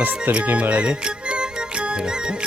मस्तपैकी मिळाली.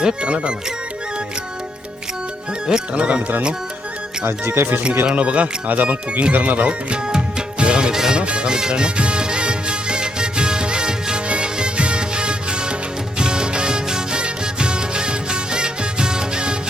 एक टाना टाना एक टाना का मित्रांनो आज जी काही फिशिंग केलं ना बघा आज आपण कुकिंग करणार आहोत. बघा मित्रांनो बघा मित्रांनो.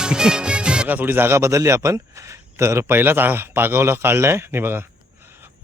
बघा थोडी जागा बदलली आपण. तर पहिलाच पागावला काढला आहे आणि बघा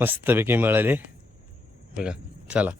मस्तपैकी मिळाली. बघा चला.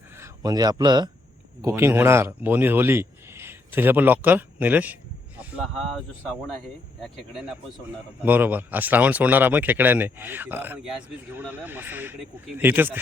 म्हणजे आपलं कुकिंग होणार बोनी होली त्याची आपण लॉक कर निलेश. आपला हा जो श्रावण आहे या खेकड्याने आपण सोडणार बरोबर. आज श्रावण सोडणार आपण खेकड्याने. आपण गॅस बीस घेऊन आलं मस्त इकडे कुकिंग इथेच-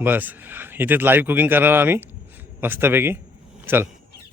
बस. इथेच लाईव्ह कुकिंग करणार आम्ही. मस्तपैकी. चल.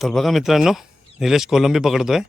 तर बघा मित्रांनो निलेश कोलंबी पकडतोय.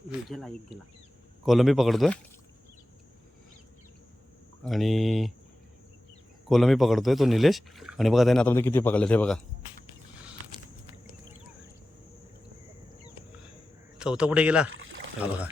कोलंबी पकडतोय. आणि कोलंबी पकडतोय तो निलेश. आणि बघा त्याने आता किती पकडले ते बघा. चौथा कुठे गेला? हा बघा.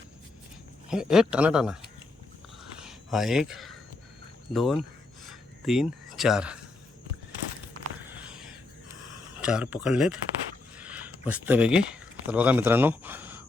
हे एक टाना टाना. हा एक दोन तीन चार. चार पकडलेत. मस्तपैकी. तर बघा मित्रांनो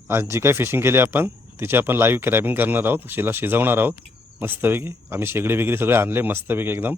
आज जी काही फिशिंग केली आपण तिची आपण लाईव्ह क्रॅबिंग करणार आहोत शिला शिजवणार आहोत. मस्तपैकी. आम्ही शेगडी बिगडी सगळे आणले मस्तपैकी एकदम.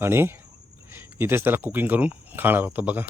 आणि इथेच त्याला कुकिंग करून खाणार आहोत. बघा.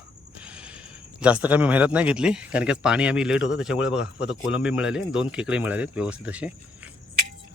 जास्त काही मी मेहनत नाही घेतली. कारण की आज पाणी आम्ही लेट होतं त्याच्यामुळे बघा फक्त कोलंबी मिळाली दोन खेकडे मिळाले व्यवस्थित असे.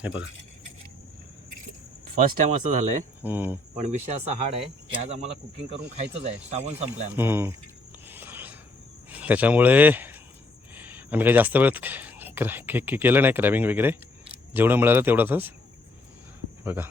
हे बघा. फर्स्ट टाइम असं झालंय पण विषय असा हार्ड आहे की आज आम्हाला कुकिंग करून खायचंच आहे. श्रावण संपलाय. त्याच्यामुळे आम्ही काही जास्त वेळ केलं नाही क्रॅबिंग वगैरे. जेवढं मिळालं तेवढंच बघा.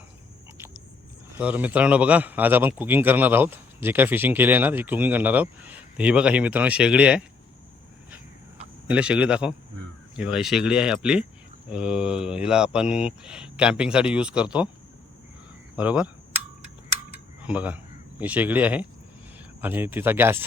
तर मित्रांनो बघा आज आपण कुकिंग करणार आहोत. जे काय फिशिंग केली आहे ना ती कुकिंग करणार आहोत. तर ही बघा ही मित्रांनो शेगडी आहे. हिला शेगडी दाखव. ही बघा ही शेगडी आहे आपली. हिला आपण कॅम्पिंगसाठी यूज करतो. बरोबर? बघा ही शेगडी आहे. आणि तिचा गॅस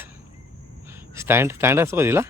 स्टँड स्टँड असतो का तिला?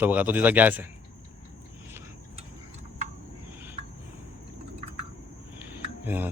तो बघा तो तिचा गॅस आहे.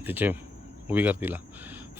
तिचे उभी कर तिला.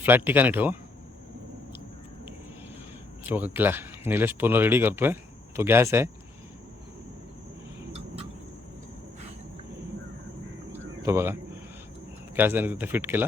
फ्लॅट ठिकाणी ठेव हं. तो निलेश पूर्ण रेडी करतो आहे तो गॅस आहे तो बघा। गॅस त्याने तिथे फिट केला।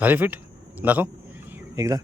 झाली फिट दाखव. एकदा.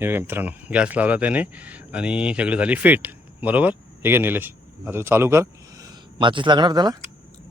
हे बघा मित्रांनो गॅस लावला त्याने आणि सगळी झाली फिट बरोबर? हे घे निलेश. आता चालू कर. माचीस लागणार त्याला?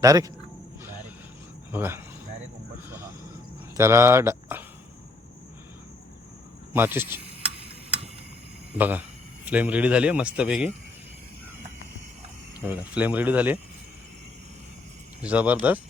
डायरेक्ट डायरेक्ट बघा. त्याला डा माचीस बघा. फ्लेम रेडी झाली आहे मस्तपैकी. बघा फ्लेम रेडी झाली आहे. जबरदस्त.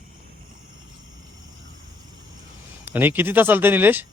आणि किती तास चालते निलेश?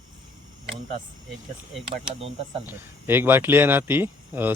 दोन तास. एक तास एक बाटला दोन तास चालते एक बाटली आहे ना ती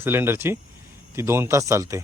सिलेंडरची ती दोन तास चालते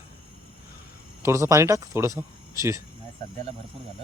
थोडंसं पाणी टाक थोडंसं. शीस सध्याला भरपूर झालं.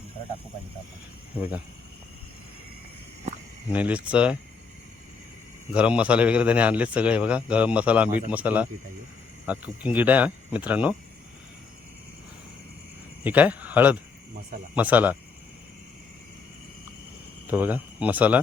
नंतर टाकू पाहिजे आपण. हे बघा. नेलीसचं आहे. गरम मसाले वगैरे त्याने आणलेत सगळे बघा. गरम मसाला मीठ मसाला. हे. कुकिंग किट आहे मित्रांनो. हे काय? हळद. मसाला. मसाला. तो बघा मसाला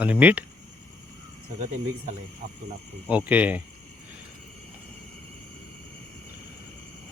आणि मीठ. सगळं ते मिक्स झालंय ओके.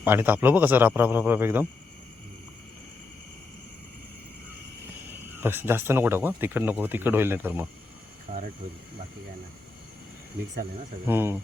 पाणी तापलं बघ कसं राप राप राप राप एकदम. बस जास्त नको टाकू. तिखट नको तिखट होईल नाही तर मग. खारट होईल बाकी काय नाही. मिक्स झालंय ना सगळं.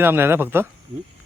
नाम नाही ना फक्त?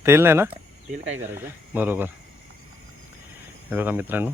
तेल नाही ना? तेल काय करायचं? बरोबर. हे बघा मित्रांनो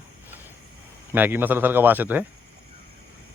मॅगी मसाल्यासारखा वास येतो आहे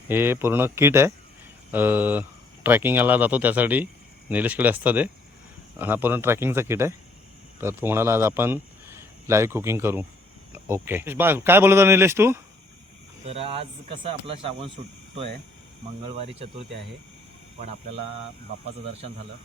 हे पूर्ण किट आहे. ट्रॅकिंगला जातो त्यासाठी. निलेशकडे असतं ते. हा पूर्ण ट्रॅकिंगचा किट आहे. तर तो म्हणाला आज आपण लाईव्ह कुकिंग करू. ओके बा काय बोलत होता निलेश तू? तर आज कसं आपला श्रावण सुटतोय. मंगळवारी चतुर्थी आहे. पण आपल्याला बाप्पाचं दर्शन झालं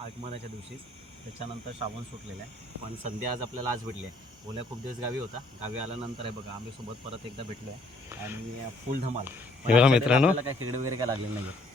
आगमनाच्या दिवशीच त्याच्यानंतर श्रावण सुटलेलं आहे. पण संधी आज आपल्याला आज भेटली आहे. ओल्या खूप दिवस गावी होता. गावी आल्यानंतर आहे बघा आम्ही सोबत परत एकदा भेटलो आहे. आणि फुल धमाल. मित्रांनो. काय खेकडे वगैरे काय लागले नाही हे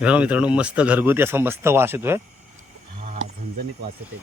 बघा मित्रांनो मस्त घरगुती असा मस्त वास येतोय. हां झणझणीत वास येते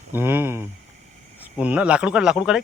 स्पून ना लाकडू काढ लाकडू काढ.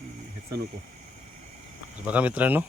ह्याचं नको. बघा मित्रांनो.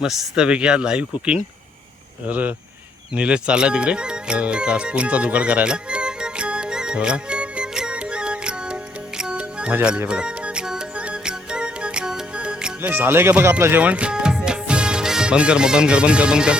मस्तपैकी आज लाईव्ह कुकिंग तर निलेश चालला तिकडे त्या स्पूनचा जुगाड करायला. बघा. मजा आली आहे बघा. निलेश झालंय का बघा आपलं जेवण? बंद कर मग बंद कर बंद कर बंद कर.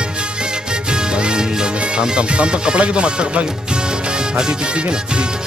बंद थांब थांब थांब थांब. कपडा घेतो मागचा कपडा घे हा ती ठीक आहे ना? ठीक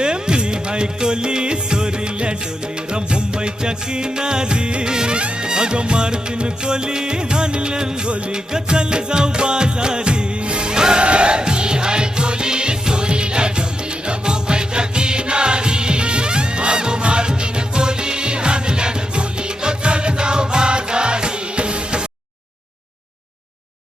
ए मी हायकोली सोरील्या डोली र मुंबईच्या किनारी. अगं मारतीन कोली हानल्यान गोली गचल जाऊ बाजारी.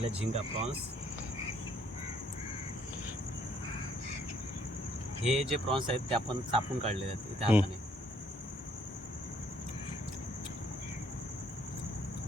पहिले झिंगा प्रॉन्स। हे जे प्रॉन्स आहेत ते आपण चापून काढलेले आहेत त्या. हाताने.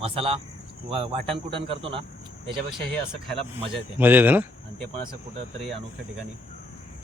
मसाला वाटण कुटण करतो ना त्याच्यापेक्षा हे असं खायला मजा येते. मजा येते ना? आणि ते पण असं कुठं तरी अनोख्या ठिकाणी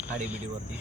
खाडी बिडीवरती.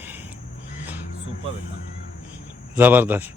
सुपर एकदम जबरदस्त.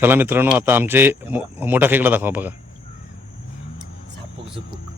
चला मित्रांनो आता आमचे मोठा खेकडा दाखवा बघा. झापूक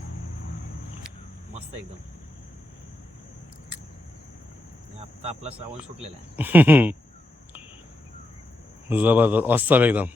मस्त एकदम. आत्ता आपला श्रावण सुटलेला आहे. जबरदस्त औसम एकदम.